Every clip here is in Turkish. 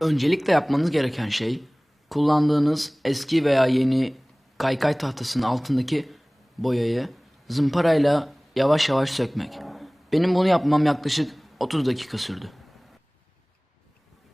Öncelikle yapmanız gereken şey kullandığınız eski veya yeni kaykay tahtasının altındaki boyayı zımparayla yavaş yavaş sökmek. Benim bunu yapmam yaklaşık 30 dakika sürdü.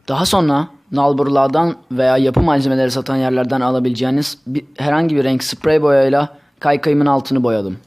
Daha sonra nalburlardan veya yapı malzemeleri satan yerlerden alabileceğiniz bir, herhangi bir renk sprey boyayla kaykayımın altını boyadım.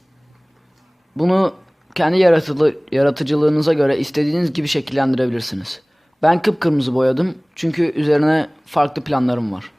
Bunu kendi yaratılı, yaratıcılığınıza göre istediğiniz gibi şekillendirebilirsiniz. Ben kıpkırmızı boyadım çünkü üzerine farklı planlarım var.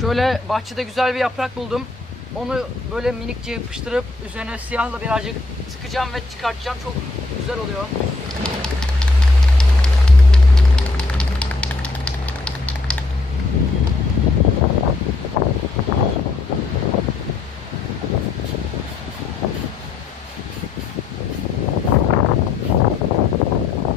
Şöyle bahçede güzel bir yaprak buldum. Onu böyle minikçe yapıştırıp üzerine siyahla birazcık sıkacağım ve çıkartacağım. Çok güzel oluyor.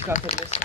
Çıkartabilirsin.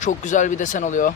Çok güzel bir desen oluyor.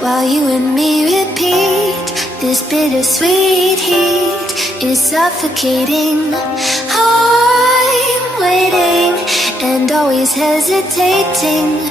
While you and me repeat. This bittersweet heat is suffocating. I'm waiting and always hesitating.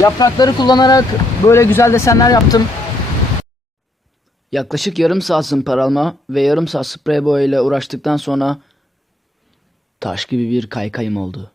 Yaprakları kullanarak böyle güzel desenler yaptım. Yaklaşık yarım saat zımparalama ve yarım saat sprey boyayla uğraştıktan sonra taş gibi bir kaykayım oldu.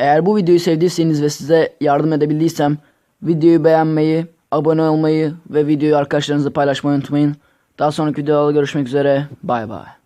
Eğer bu videoyu sevdiyseniz ve size yardım edebildiysem videoyu beğenmeyi, abone olmayı ve videoyu arkadaşlarınızla paylaşmayı unutmayın. Daha sonraki videolarda görüşmek üzere. Bay bay.